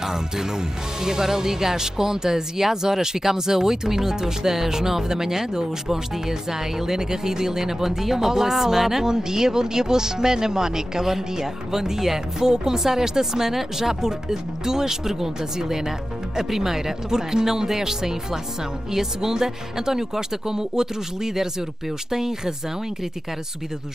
à Antena 1. E agora liga às contas e às horas. Ficamos a 8 minutos das 9 da manhã. Dou os bons dias à Helena Garrido. Helena, bom dia, uma olá, boa semana. Olá, bom dia, bom dia, boa semana, Mónica, bom dia. Bom dia. Vou começar esta semana já por duas perguntas, Helena. A primeira, Muito porque bem. não desce a inflação? E a segunda, António Costa, como outros líderes europeus, têm razão em criticar a subida dos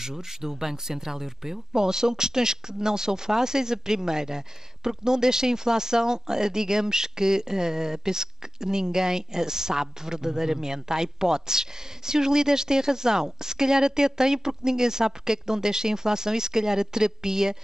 juros do Banco Central Europeu? Bom, são questões que não são fáceis. A primeira, porque não deixa a inflação, eh, digamos que eh, penso que ninguém eh, sabe verdadeiramente. Há hipóteses. Se os líderes têm razão, se calhar até têm, porque ninguém sabe porque é que não deixa a inflação e se calhar a terapia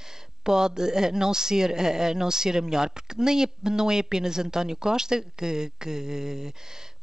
pode eh, não ser eh, não ser a melhor, porque nem é- não é apenas António Costa que, que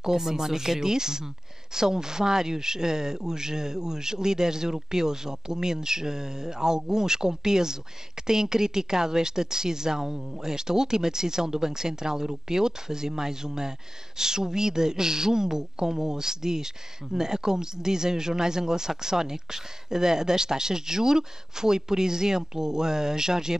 como assim a Mónica surgiu. disse, Uhum. são vários eh, os, eh, os líderes europeus, ou pelo menos eh, alguns com peso, que têm criticado esta decisão, esta última decisão do Banco Central Europeu de fazer mais uma subida jumbo, como se diz, na- como dizem os jornais anglo-saxónicos, da- das taxas de juro. Foi, por exemplo, a Giorgia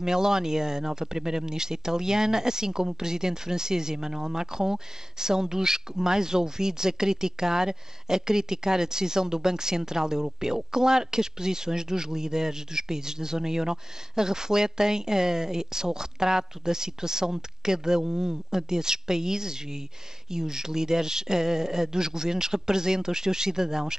Meloni, a nova primeira-ministra italiana, assim como o presidente francês Emmanuel Macron, são dos mais ouvidos a criticar a criticar a decisão do Banco Central Europeu. Claro que as posições dos líderes dos países da zona euro refletem, eh, são o retrato da situação de cada um desses países e, e os líderes eh, eh, dos governos representam os seus cidadãos,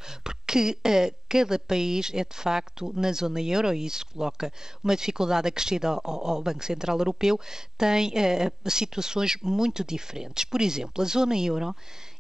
porque eh, cada país é de facto na zona euro, e isso coloca uma dificuldade acrescida ao, ao Banco Central Europeu, tem eh, situações muito diferentes. Por exemplo, a zona euro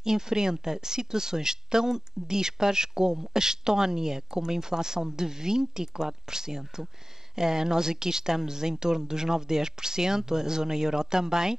enfrenta situações tão dispares como a Estónia, com uma inflação de 24%. Eh, nós aqui estamos em torno dos 9, 10%, a zona euro também.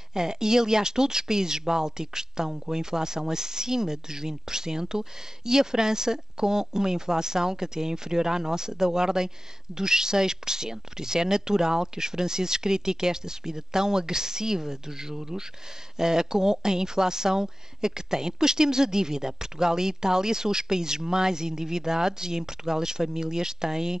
Eh, e, aliás, todos os países bálticos estão com a inflação acima dos 20% e a França com uma inflação que até é inferior à nossa, da ordem dos 6%. Por isso é natural que os franceses critiquem esta subida tão agressiva dos juros eh, com a inflação que têm. Depois temos a dívida. Portugal e Itália são os países mais endividados e em Portugal as famílias têm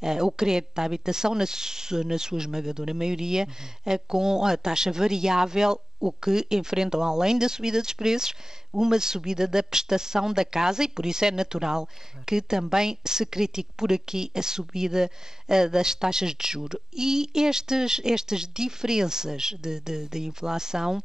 eh, o crédito da habitação, na, su- na sua esmagadora maioria, eh, com a taxa variável, Bill. O que enfrentam, além da subida dos preços, uma subida da prestação da casa e por isso é natural que também se critique por aqui a subida eh, das taxas de juro. E estes, estas diferenças de, de- de inflação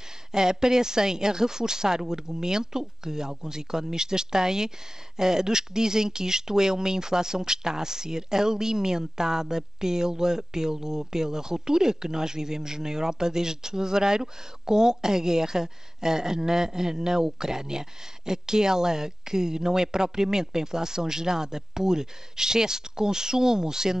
eh, parecem a reforçar o argumento que alguns economistas têm eh, dos que dizem que isto é uma inflação que está a ser alimentada pela, pelo, pela ruptura que nós vivemos na Europa desde fevereiro com a guerra eh, na, na Ucrânia. Aquela que não é propriamente uma inflação gerada por excesso de consumo, sendo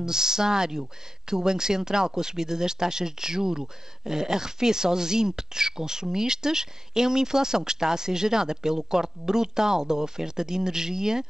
necessário que o Banco Central, com a subida das taxas de juro, eh, arrefeça aos ímpetos consumistas, é uma inflação que está a ser gerada pelo corte brutal da oferta de energia,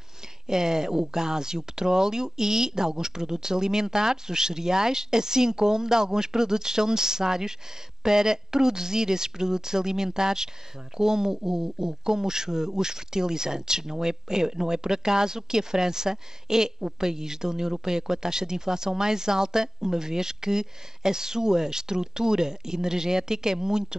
eh, o gás e o petróleo e de alguns produtos alimentares, os cereais, assim como de alguns produtos que são necessários para produzir esses produtos alimentares, Claro. como, o, o- como os, os fertilizantes. Não é, é- não é por acaso que a França é o país da União Europeia com a taxa de inflação mais alta, uma vez que a sua estrutura energética é muito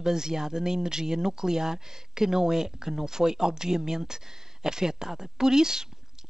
baseada na energia nuclear, que não é, que não foi obviamente afetada. Por isso,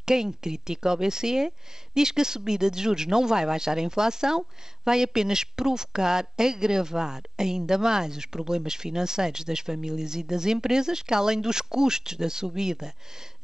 quem critica o BCE diz que a subida de juros não vai baixar a inflação, vai apenas provocar, agravar ainda mais os problemas financeiros das famílias e das empresas, que além dos custos da subida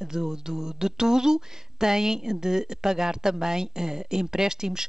do, do- de tudo, têm de pagar também eh, empréstimos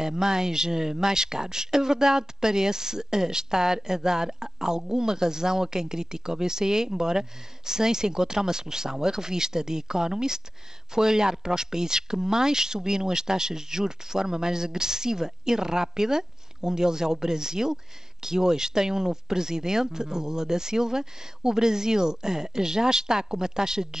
mais, eh, mais caros. A verdade parece eh, estar a dar alguma razão a quem critica o BCE, embora sem se encontrar uma solução. A revista The Economist foi olhar para os países que mais subiram as taxas de juros de forma mais agressiva e rápida. Um deles é o Brasil, que hoje tem um novo presidente, Lula da Silva. O Brasil eh, já está com uma taxa de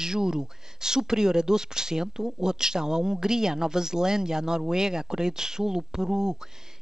juro superior a 12%, outros são a Hungria, a Nova Zelândia, a Noruega, a Coreia do Sul, o Peru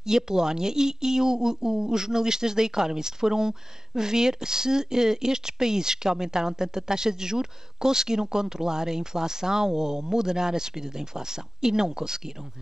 e a Polónia. E, e o- o- os jornalistas da Economist foram ver se eh, estes países que aumentaram tanto a taxa de juro conseguiram controlar a inflação ou moderar a subida da inflação. E não conseguiram.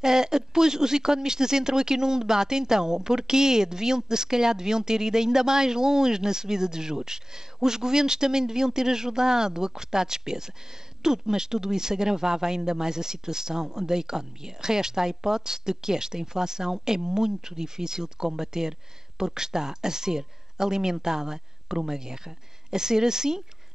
Uh, depois os economistas entram aqui num debate, então, porquê? Deviam, se calhar deviam ter ido ainda mais longe na subida de juros. Os governos também deviam ter ajudado a cortar a despesa. Tudo, mas tudo isso agravava ainda mais a situação da economia. Resta a hipótese de que esta inflação é muito difícil de combater porque está a ser alimentada por uma guerra. A ser assim,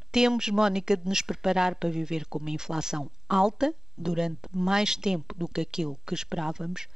temos, Mónica, de nos preparar para viver com uma inflação alta durante mais tempo do que aquilo que esperávamos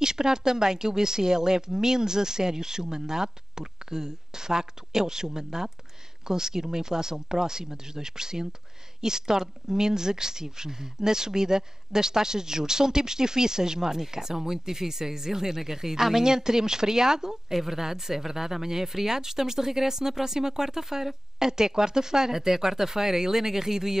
e esperar também que o BCE leve menos a sério o seu mandato, porque de facto é o seu mandato, conseguir uma inflação próxima dos 2% e se torne menos agressivos uhum. na subida das taxas de juros. São tempos difíceis, Mónica. São muito difíceis, Helena Garrido. Amanhã e... teremos feriado. É verdade, é verdade. Amanhã é feriado. Estamos de regresso na próxima quarta-feira. Até quarta-feira. Até quarta-feira. Helena Garrido e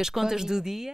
as contas do dia.